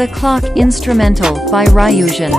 The Clock Instrumental by Ryujan.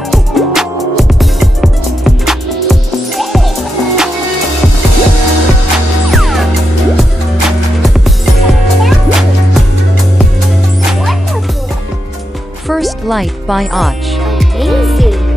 First Light by Och.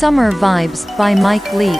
Summer Vibes by Mike Leet.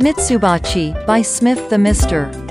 Mitsubachi by Smith the Mister.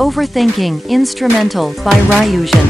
Overthinking Instrumental by Ryujan.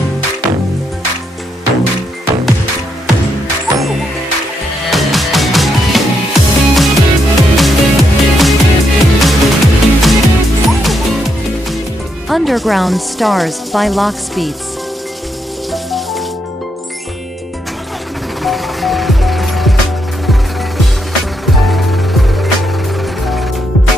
Underground Stars by Lockspeeds.